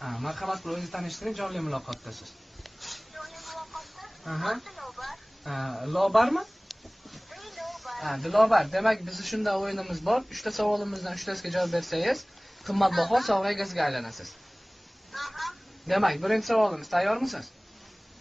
Ha, marhamat qilib o'zingizni tanishtiring, jonli muloqotda siz. Jonli muloqotda. Aha. Dilobar. Ha, Lobarmi? Ha, Dilobar. Demak, bizning shunday o'yinimiz bor. 3 ta savolimizdan 3 tasiga javob bersangiz, qimmatbaho sovg'a egasiga aylanasiz. Aha. Demak, birinchi savolimiz tayyormisiz?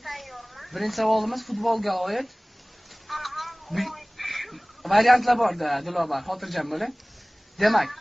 Tayyorman. Birinchi savolimiz futbolga oid. Variantlar borda, Dilobar, xotirjam bo'ling. Demak,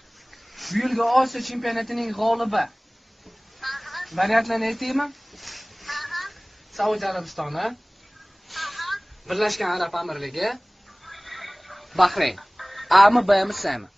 bu yilgi Osiyo chempionatining g'olibi. Variantlarni aytaymi? Saudiya Arabistoni. Birlashgan Arab Amirligi, Bahrayn. A'mi, B'mi, S'mi?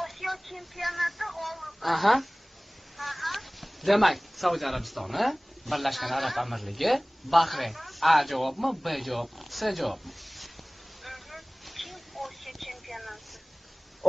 Osiyo chempionati g'olibi. Aha. Aha. Demak, Saudiya Arabistoni, Birlashgan Arab Amirligi, Bahrayn. A javobmi, B javob, S javob. Osiyo chempionati?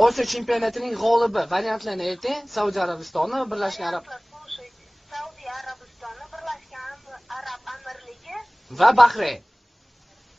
Osiyo chempionatining g'olibi variantlarni ayting. Saudiya Arabistoni, Birlashgan Arab Слушайте, Saudiya Arabistoni, Birlashgan Arab Amirligi, va Bahrayn.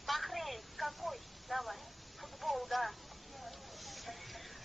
Bahrayn. Какой? Давай. Футбол, да.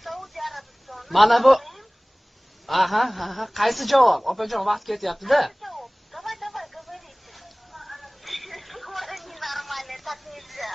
Saudiya Arabistoni. Mana bu-. Aha, aha. Qaysi javob? Opajon, vaqt ketyapti-da. Давай, давай, говорите. Скоро ненормально, так нельзя.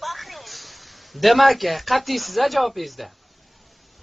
Bahrayn. Demak, qat'iysiz a javobingizda.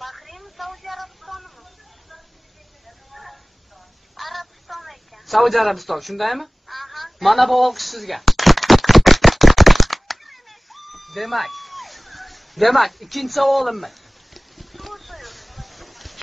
Bahrayn Saudiya Arabistonimi? Arabiston ekan. Saudiya Arabiston, shundaymi? Mana bu alkış sizga. Demak. Demak, ikkinchi savolim men.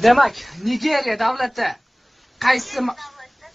Demak, Nigeriya davlati qaysi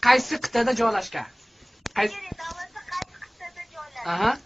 qaysi qit'ada joylashgan? Qaysi davlati qaysi qit'ada joylashgan? Aha.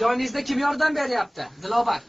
yoningizda kim yordam beryapti dilobar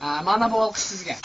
mana bu olqish sizga.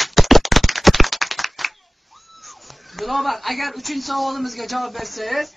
Dilobar, agar 3 savolimizga javob bersangiz,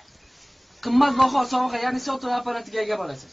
qimmatbaho sovg'a, ya'ni sotuv apparatiga ega bo'lasiz.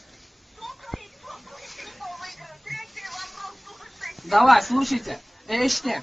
Давай, слушайте. Eshiting.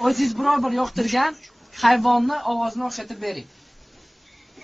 O'zingiz biror bir yoqtirgan hayvonni ovozini o'xshatib bering.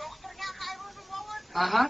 Yo'qtirgan hayvonim ovozi. Aha.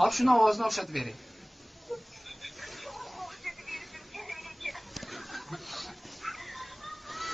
Xo'p, shuni ovozini o'xshatib bering.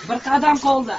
Bir qadam qoldi.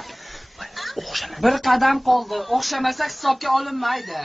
Bir qadam qoldi. O'xshamasa hisobga olinmaydi.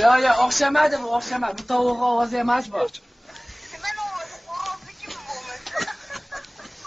Yo, yo, o'xshamadi bu, o'xshamadi. Bu tovuq ovozi emas bu.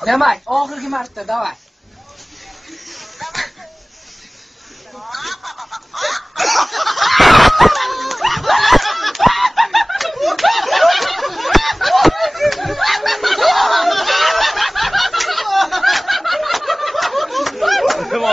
Demak, oxirgi marta, davay.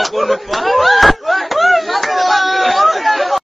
cagou no pau.